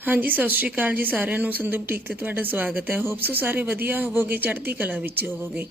ਹਾਂਜੀ, ਸਤਿ ਸ਼੍ਰੀ ਅਕਾਲ ਜੀ ਸਾਰਿਆਂ ਨੂੰ। ਸੰਧੂ ਬੁਟੀਕ ਤੇ ਤੁਹਾਡਾ ਸਵਾਗਤ ਹੈ। ਹੋਪ ਸੋ ਸਾਰੇ ਵਧੀਆ ਹੋਵੋਗੇ, ਚੜ੍ਹਦੀ ਕਲਾ ਵਿੱਚ ਹੋਵੋਗੇ।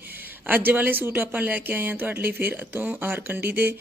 ਅੱਜ ਵਾਲੇ ਸੂਟ ਆਪਾਂ ਲੈ ਕੇ ਆਏ ਹਾਂ ਤੁਹਾਡੇ ਲਈ ਫਿਰ ਤੋਂ ਆਰਕੰਡੀ ਦੇ।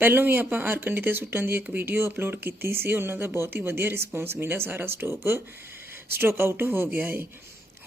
ਪਹਿਲਾਂ ਵੀ ਆਪਾਂ ਆਰਕੰਡੀ ਦੇ ਸੂਟਾਂ ਦੀ ਇੱਕ ਵੀਡੀਓ ਅਪਲੋਡ ਕੀਤੀ ਸੀ। ਉਹਨਾਂ ਦਾ ਬਹੁਤ ਹੀ ਵਧੀਆ ਰਿਸਪੌਂਸ ਮਿਲਿਆ, ਸਾਰਾ ਸਟਾਕ ਸਟਾਕ ਆਊਟ ਹੋ ਗਿਆ ਏ।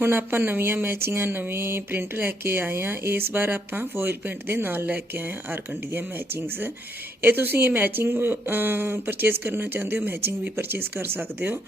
ਹੁਣ ਆਪਾਂ ਨਵੀਆਂ ਮੈਚਿੰਗਾਂ, ਨਵੇਂ ਪ੍ਰਿੰਟ ਲੈ ਕੇ ਆਏ ਆ ਇਸ ਵਾਰ ਆਪਾਂ ਫੋਇਲ ਪੇਂਟ ਦੇ ਨਾਲ ਲੈ ਕੇ ਆਏ ਆ ਆਰਕੰਡੀ ਦੀਆਂ ਮੈਚਿੰਗਸ। ਇਹ ਤੁਸੀਂ ਇਹ ਮੈਚਿੰਗ ਪਰਚੇਸ ਕਰਨਾ ਚਾਹੁੰਦੇ ਹੋ? ਮੈਚਿੰਗ ਵੀ ਪਰਚੇਸ ਕਰ ਸਕਦੇ ਹੋ।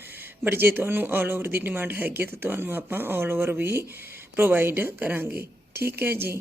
ਬਟ ਜੇ ਤੁਹਾਨੂੰ 올 ਓਵਰ ਦੀ ਡਿਮਾਂਡ ਹੈਗੀ ਹੈ ਤਾਂ ਤੁਹਾਨੂੰ ਆਪਾਂ 올 ਓਵਰ ਵੀ ਪ੍ਰੋਵਾਈਡ ਕਰਾਂਗੇ। ਠੀਕ ਹੈ ਜੀ।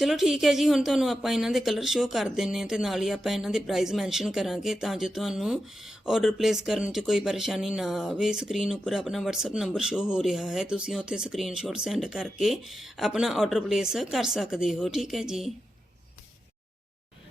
ਚਲੋ ਠੀਕ ਹੈ ਜੀ, ਹੁਣ ਤੁਹਾਨੂੰ ਆਪਾਂ ਇਹਨਾਂ ਦੇ ਕਲਰ ਸ਼ੋਅ ਕਰ ਦਿੰਨੇ ਆ ਤੇ ਨਾਲ ਹੀ ਆਪਾਂ ਇਹਨਾਂ ਦੇ ਪ੍ਰਾਈਸ ਮੈਂਸ਼ਨ ਕਰਾਂਗੇ ਤਾਂ ਜੋ ਤੁਹਾਨੂੰ ਆਰਡਰ ਪਲੇਸ ਕਰਨ 'ਚ ਕੋਈ ਪਰੇਸ਼ਾਨੀ ਨਾ ਆਵੇ। ਸਕਰੀਨ ਉੱਪਰ ਆਪਣਾ WhatsApp ਨੰਬਰ ਸ਼ੋਅ ਹੋ ਰਿਹਾ ਹੈ, ਤੁਸੀਂ ਉੱਥੇ ਸਕਰੀਨਸ਼ਾਟ ਸੈਂਡ ਕਰਕੇ ਆਪਣਾ ਆਰਡਰ ਪਲੇਸ ਕਰ ਸਕਦੇ ਹੋ, ਠੀਕ ਹੈ ਜੀ?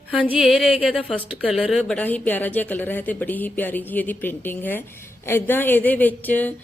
ਹਾਂਜੀ, ਇਹ ਰਹੇਗਾ ਇਹਦਾ ਫਰਸਟ ਕਲਰ ਬੜਾ ਹੀ ਪਿਆਰਾ ਜਿਹਾ ਕਲਰ ਹੈ ਤੇ ਬੜੀ ਹੀ ਪਿਆਰੀ ਜੀ ਇਹਦੀ ਪ੍ਰਿੰਟਿੰਗ ਹੈ। ਐਦਾਂ ਇਹਦੇ ਵਿੱਚ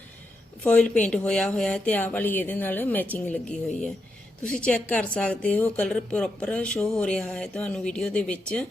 ਫੋਇਲ ਪੇਂਟ ਹੋਇਆ ਹੋਇਆ ਹੈ ਤੇ ਆਹ ਵਾਲੀ ਇਹਦੇ ਨਾਲ ਮੈਚਿੰਗ ਲੱਗੀ ਹੋਈ ਹੈ। ਤੁਸੀਂ ਚੈੱਕ ਕਰ ਸਕਦੇ ਹੋ ਕਲਰ ਪ੍ਰੋਪਰ ਸ਼ੋ ਹੋ ਰਿਹਾ ਹੈ ਤੁਹਾਨੂੰ ਵੀਡੀਓ ਦੇ ਵਿੱਚ।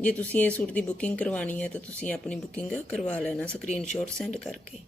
ਜੇ ਤੁਸੀਂ ਇਹ ਸੂਟ ਦੀ ਬੁਕਿੰਗ ਕਰਵਾਣੀ ਹੈ ਤਾਂ ਤੁਸੀਂ ਆਪਣੀ ਬੁਕਿੰਗ ਕਰਵਾ ਲੈਣਾ ਸਕਰੀਨਸ਼ਾਟ ਸੈਂਡ ਕਰਕੇ।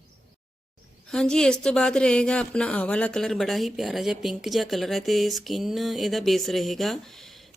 ਹਾਂਜੀ, ਇਸ ਤੋਂ ਬਾਅਦ ਰਹੇਗਾ ਆਪਣਾ ਆ ਵਾਲਾ ਕਲਰ ਬੜਾ ਹੀ ਪਿਆਰਾ ਜਿਹਾ ਪਿੰਕ ਜਿਹਾ ਕਲਰ ਹੈ ਤੇ ਸਕਿਨ ਇਹਦਾ ਬੇਸ ਰਹੇਗਾ।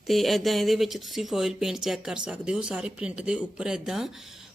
ਤੇ ਐਦਾਂ ਇਹਦੇ ਵਿੱਚ ਤੁਸੀਂ ਫੋਇਲ ਪੇਂਟ ਚੈੱਕ ਕਰ ਸਕਦੇ ਹੋ। ਸਾਰੇ ਪ੍ਰਿੰਟ ਦੇ ਉੱਪਰ ਐਦਾਂ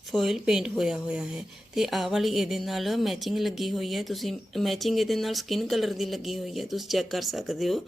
ਫੋਇਲ ਪੇਂਟ ਹੋਇਆ ਹੋਇਆ ਹੈ। ਤੇ ਆਹ ਵਾਲੀ ਇਹਦੇ ਨਾਲ ਮੈਚਿੰਗ ਲੱਗੀ ਹੋਈ ਹੈ। ਤੁਸੀਂ ਮੈਚਿੰਗ ਇਹਦੇ ਨਾਲ ਸਕਿਨ ਕਲਰ ਦੀ ਲੱਗੀ ਹੋਈ ਹੈ। ਤੁਸੀਂ ਚੈੱਕ ਕਰ ਸਕਦੇ ਹੋ।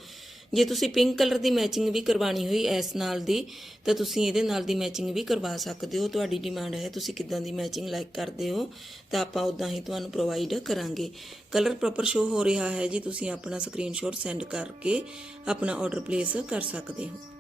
ਜੇ ਤੁਸੀਂ ਪਿੰਕ ਕਲਰ ਦੀ ਮੈਚਿੰਗ ਵੀ ਕਰਵਾਣੀ ਹੋਈ ਇਸ ਨਾਲ ਦੀ, ਤਾਂ ਤੁਸੀਂ ਇਹਦੇ ਨਾਲ ਦੀ ਮੈਚਿੰਗ ਵੀ ਕਰਵਾ ਸਕਦੇ ਹੋ। ਤੁਹਾਡੀ ਡਿਮਾਂਡ ਹੈ। ਤੁਸੀਂ ਕਿੱਦਾਂ ਦੀ ਮੈਚਿੰਗ ਲਾਈਕ ਕਰਦੇ ਹੋ, ਤਾਂ ਆਪਾਂ ਉਦਾਂ ਹੀ ਤੁਹਾਨੂੰ ਪ੍ਰੋਵਾਈਡ ਕਰਾਂਗੇ। ਕਲਰ ਪ੍ਰੋਪਰ ਸ਼ੋ ਹੋ ਰਿਹਾ ਹੈ ਜੀ। ਤੁਸੀਂ ਆਪਣਾ ਸਕਰੀਨਸ਼ਾਟ ਸੈਂਡ ਕਰਕੇ ਆਪਣਾ ਆਰਡਰ ਪਲੇਸ ਕਰ ਸਕਦੇ ਹੋ।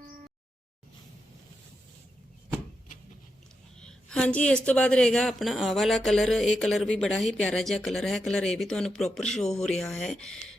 ਹਾਂਜੀ, ਇਸ ਤੋਂ ਬਾਅਦ ਰਹੇਗਾ ਆਪਣਾ ਆ ਵਾਲਾ ਕਲਰ। ਇਹ ਕਲਰ ਵੀ ਬੜਾ ਹੀ ਪਿਆਰਾ ਜਿਹਾ ਕਲਰ ਹੈ। ਕਲਰ ਇਹ ਵੀ ਤੁਹਾਨੂੰ ਪ੍ਰੋਪਰ ਸ਼ੋ ਹੋ ਰਿਹਾ ਹੈ,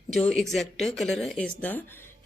ਜੋ ਐਗਜ਼ੈਕਟ ਕਲਰ ਇਸ ਦਾ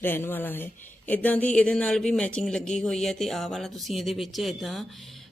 ਰਹਿਣ ਵਾਲਾ ਹੈ। ਇਦਾਂ ਦੀ ਇਹਦੇ ਨਾਲ ਵੀ ਮੈਚਿੰਗ ਲੱਗੀ ਹੋਈ ਹੈ ਤੇ ਆ ਵਾਲਾ ਤੁਸੀਂ ਇਹਦੇ ਵਿੱਚ ਇਦਾਂ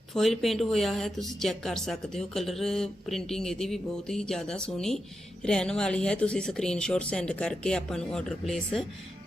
ਫੋਇਲ ਪੇਂਟ ਹੋਇਆ ਹੈ, ਤੁਸੀਂ ਚੈੱਕ ਕਰ ਸਕਦੇ ਹੋ। ਕਲਰ ਪ੍ਰਿੰਟਿੰਗ ਇਹਦੀ ਵੀ ਬਹੁਤ ਹੀ ਜ਼ਿਆਦਾ ਸੋਹਣੀ ਰਹਿਣ ਵਾਲੀ ਹੈ। ਤੁਸੀਂ ਸਕਰੀਨਸ਼ਾਟ ਸੈਂਡ ਕਰਕੇ ਆਪਾਂ ਨੂੰ ਆਰਡਰ ਪਲੇਸ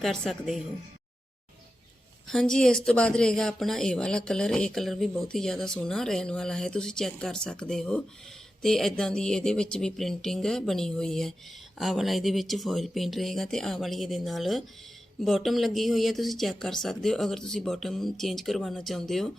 ਕਰ ਸਕਦੇ ਹੋ। ਹਾਂਜੀ, ਇਸ ਤੋਂ ਬਾਅਦ ਰਹੇਗਾ ਆਪਣਾ ਇਹ ਵਾਲਾ ਕਲਰ। ਇਹ ਕਲਰ ਵੀ ਬਹੁਤ ਹੀ ਜ਼ਿਆਦਾ ਸੋਹਣਾ ਰਹਿਣ ਵਾਲਾ ਹੈ। ਤੁਸੀਂ ਚੈੱਕ ਕਰ ਸਕਦੇ ਹੋ। ਤੇ ਐਦਾਂ ਦੀ ਇਹਦੇ ਵਿੱਚ ਵੀ ਪ੍ਰਿੰਟਿੰਗ ਬਣੀ ਹੋਈ ਹੈ। ਆਹ ਵਾਲਾ ਇਹਦੇ ਵਿੱਚ ਫੋਇਲ ਪੇਂਟ ਰਹੇਗਾ ਤੇ ਆਹ ਵਾਲੀ ਇਹਦੇ ਨਾਲ ਬਾਟਮ ਲੱਗੀ ਹੋਈ ਹੈ। ਤੁਸੀਂ ਚੈੱਕ ਕਰ ਸਕਦੇ ਹੋ। ਅਗਰ ਤੁਸੀਂ ਬਾਟਮ ਚੇਂਜ ਕਰਵਾਉਣਾ ਚਾਹੁੰਦੇ ਹੋ,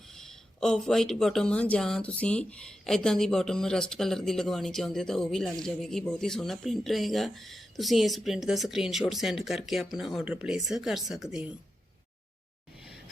ਆਫ ਵਾਈਟ ਬਾਟਮ ਜਾਂ ਤੁਸੀਂ ਐਦਾਂ ਦੀ ਬਾਟਮ ਰਸਟ ਕਲਰ ਦੀ ਲਗਵਾਉਣੀ ਚਾਹੁੰਦੇ ਹੋ ਤਾਂ ਉਹ ਵੀ ਲੱਗ ਜਾਵੇਗੀ। ਬਹੁਤ ਹੀ ਸੋਹਣਾ ਪ੍ਰਿੰਟ ਰਹੇਗਾ। ਤੁਸੀਂ ਇਸ ਪ੍ਰਿੰਟ ਦਾ ਸਕਰੀਨਸ਼ਾਟ ਸੈਂਡ ਕਰਕੇ ਆਪਣਾ ਆਰਡਰ ਪਲੇਸ ਕਰ ਸਕਦੇ ਹੋ।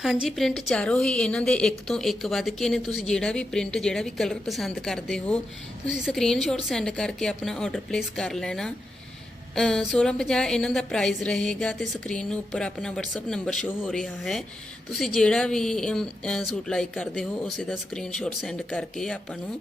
ਹਾਂਜੀ ਪ੍ਰਿੰਟ ਚਾਰੋਂ ਹੀ ਇਹਨਾਂ ਦੇ ਇੱਕ ਤੋਂ ਇੱਕ ਵੱਧ ਕੇ ਨੇ। ਤੁਸੀਂ ਜਿਹੜਾ ਵੀ ਪ੍ਰਿੰਟ ਜਿਹੜਾ ਵੀ ਕਲਰ ਪਸੰਦ ਕਰਦੇ ਹੋ ਤੁਸੀਂ ਸਕਰੀਨਸ਼ਾਟ ਸੈਂਡ ਕਰਕੇ ਆਪਣਾ ਆਰਡਰ ਪਲੇਸ ਕਰ ਲੈਣਾ। ਅ, 1650 ਇਹਨਾਂ ਦਾ ਪ੍ਰਾਈਸ ਰਹੇਗਾ ਤੇ ਸਕਰੀਨ ਨੂੰ ਉੱਪਰ ਆਪਣਾ WhatsApp ਨੰਬਰ ਸ਼ੋ ਹੋ ਰਿਹਾ ਹੈ। ਤੁਸੀਂ ਜਿਹੜਾ ਵੀ ਸੂਟ ਲਾਈਕ ਕਰਦੇ ਹੋ ਉਸੇ ਦਾ ਸਕਰੀਨਸ਼ਾਟ ਸੈਂਡ ਕਰਕੇ ਆਪਾਂ ਨੂੰ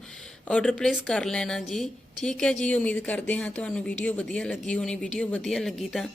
ਆਰਡਰ ਪਲੇਸ ਕਰ ਲੈਣਾ ਜੀ। ਠੀਕ ਹੈ ਜੀ ਉਮੀਦ ਕਰਦੇ ਹਾਂ ਤੁਹਾਨੂੰ ਵੀਡੀਓ ਵਧੀਆ ਲੱਗੀ ਹੋਣੀ। ਵੀਡੀਓ ਵਧੀਆ ਲੱਗੀ ਤਾਂ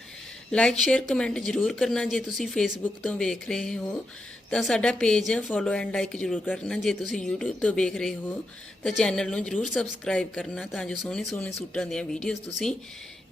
ਲਾਈਕ ਸ਼ੇਅਰ ਕਮੈਂਟ ਜ਼ਰੂਰ ਕਰਨਾ ਜੇ ਤੁਸੀਂ ਫੇਸਬੁੱਕ ਤੋਂ ਵੇਖ ਰਹੇ ਹੋ। ਤਾਂ ਸਾਡਾ ਪੇਜ ਫੋਲੋ ਐਂਡ ਲਾਈਕ ਜ਼ਰੂਰ ਕਰਨਾ ਜੇ ਤੁਸੀਂ YouTube ਤੋਂ ਵੇਖ ਰਹੇ ਹੋ। ਤਾਂ ਚੈਨਲ ਨੂੰ ਜ਼ਰੂਰ ਸਬਸਕ੍ਰਾਈਬ ਕਰਨਾ ਤਾਂ ਜੋ ਸੋਹਣੇ ਸੋਹਣੇ ਸੂਟਾਂ ਦੀਆਂ ਵੀਡੀਓਜ਼ ਤੁਸੀਂ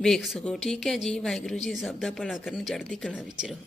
ਵੇਖ ਸਕੋ। ਠੀਕ ਹੈ ਜੀ, ਵਾਹਿਗੁਰੂ ਜੀ ਸਭ ਦਾ ਭਲਾ ਕਰਨ, ਚੜ੍ਹਦੀ ਕਲਾ ਵਿੱਚ ਰਹੋ।